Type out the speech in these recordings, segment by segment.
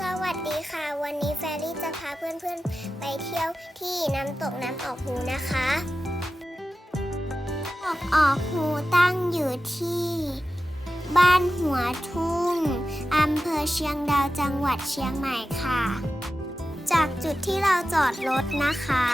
สวัสดีค่ะ วันนี้แฟรี่จะพาเพื่อนๆ ไปเที่ยวที่น้ำตกน้ำออกหูนะคะตกออกหูตั้งอยู่ที่ บ้านหัวทุ่งอำเภอเชียงดาวจังหวัดเชียงใหม่ค่ะ จากจุดที่เราจอดรถนะคะ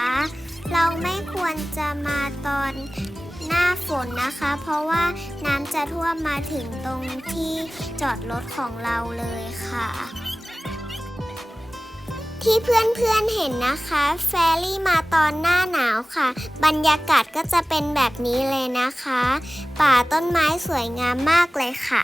เราไม่ควรจะมาตอนหน้าฝนนะคะ เพราะว่าน้ำจะท่วมมาถึงตรงที่จอดรถของเราเลยค่ะ ที่เพื่อนๆเห็นนะคะ แฟรี่มาตอนหน้าหนาวค่ะ บรรยากาศก็จะเป็นแบบนี้เลยนะคะ ป่าต้นไม้สวยงามมากเลยค่ะ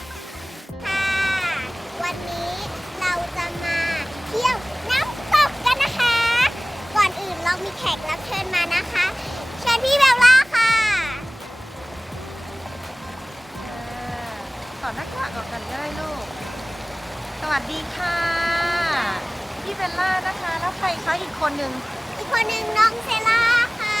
เบลล่านะคะ แล้วใครคะอีกคนหนึ่งอีกคนหนึ่งน้องเซล่าค่ะ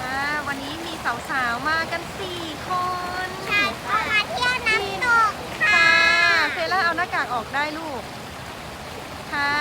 อ่าวันนี้มีสาวๆมากันสี่คนใช่ก็มาเที่ยวน้ำตกค่ะค่ะ เซล่าเอาหน้ากากออกได้ลูก ค่ะ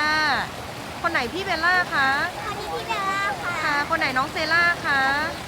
คนไหนพี่เบลล่าคะ คนนี้พี่เบลล่าค่ะ ค่ะ คนไหนน้องเซล่าคะ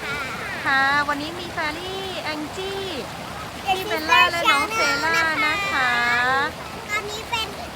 ค่ะค่ะวันนี้มีแฟรี่แองจี้ พี่เบลล่าและน้องเซล่านะคะ ตอนนี้เ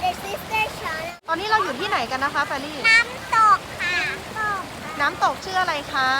ป็น The Sister Channel ตอนนี้เราอยู่ที่ไหนกันนะคะแฟรี่ น้ำตกค่ะตกน้ำตกชื่ออะไรคะ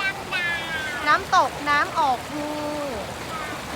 ยังดาวน้ำตกน้ำออกหู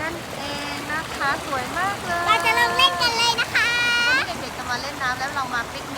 นั่นเองนะคะสวยมากเลยเราจะลงเล่นกันเลยนะคะ วันนี้เด็กๆจะมาเล่นน้ำแล้วเรามาปิกนิก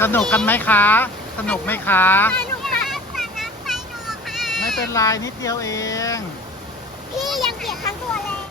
สนุกกันไหมคะ สนุกไหมคะสนุกค่ะสระน้ำไซโนค่ะไม่เป็นไรนิดเดียวเอง พี่ยังเปียกทั้งตัวเลย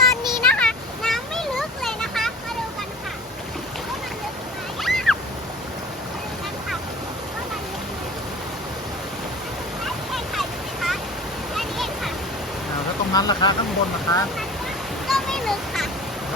ตอนนี้นะคะ น้ำไม่ลึกเลยนะคะ มาดูกันค่ะว่ามันลึกไหมมาดูกันค่ะว่ามันลึกไหมแค่แค่ถ่ายดูสิคะแค่นี้เองค่ะ อ้าวแล้วตรงนั้นล่ะคะข้างบนล่ะคะ ก็ไม่ลึกค่ะล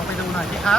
องไปดูหน่อยสิคะ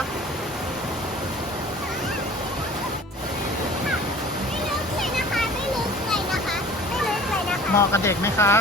ไม่ลึกเลยนะคะไม่ลึกเลยนะคะไม่ลึกเลยนะคะเหมาะกับเด็กไหมคะ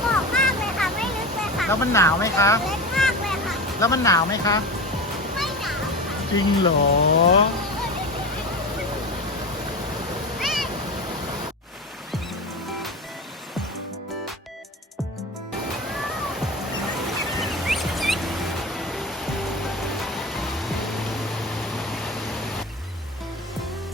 เหมาะมากเลยค่ะไม่ลึกเลยค่ะแล้วมันหนาวไหมคะเล็กมากเลยค่ะแล้วมันหนาวไหมคะไม่หนาวค่ะจริงเหรอ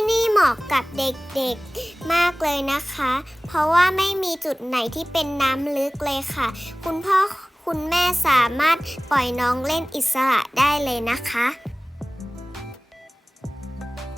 ที่นี่เหมาะกับเด็กๆมากเลยนะคะ เพราะว่าไม่มีจุดไหนที่เป็นน้ำลึกเลยค่ะ คุณพ่อคุณแม่สามารถปล่อยน้องเล่นอิสระได้เลยนะคะ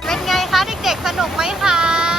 เป็นไงคะเด็กๆ สนุกไหมคะ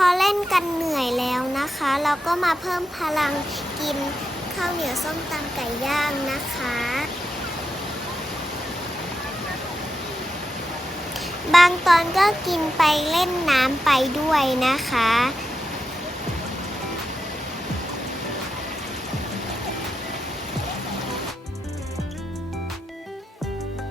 พอเล่นกันเหนื่อยแล้วนะคะ เราก็มาเพิ่มพลังกินข้าวเหนียวส้มตำไก่ย่างนะคะ บางตอนก็กินไปเล่นน้ำไปด้วยนะคะ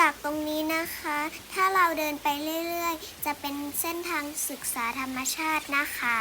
จากตรงนี้นะคะ ถ้าเราเดินไปเรื่อยๆ จะเป็นเส้นทางศึกษาธรรมชาตินะคะ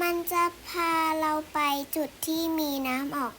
มันจะพาเราไปจุดที่มีน้ำออก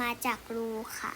มาจากรูค่ะ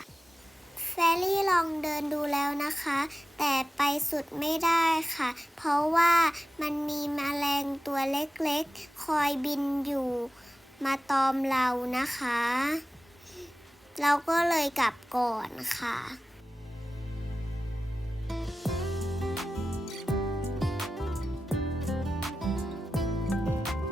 แฟรี่ลองเดินดูแล้วนะคะ แต่ไปสุดไม่ได้ค่ะ เพราะว่ามันมีมแมลงตัวเล็กๆ คอยบินอยู่มาตอมเรานะคะ เราก็เลยกลับก่อนค่ะ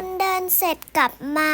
นเดินเสร็จกลับมา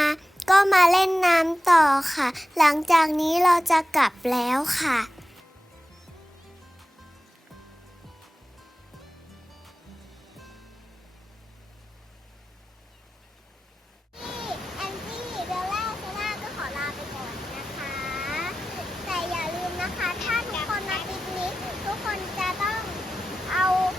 ก็มาเล่นน้ำต่อค่ะ หลังจากนี้เราจะกลับแล้วค่ะ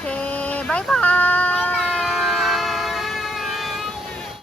เคบายบาย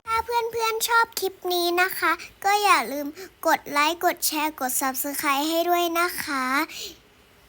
ถ้าเพื่อนๆชอบคลิปนี้นะคะ ก็อย่าลืมกดไลค์กดแชร์กด Subscribe ให้ด้วยนะคะ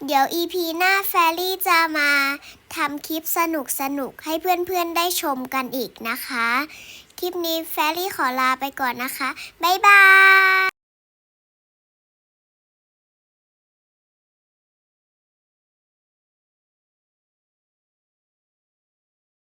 เดี๋ยว EP หน้าแฟรี่จะมาทำคลิปสนุกๆให้เพื่อนๆได้ชมกันอีกนะคะ คลิปนี้แฟรี่ขอลาไปก่อนนะคะ บ๊ายบาย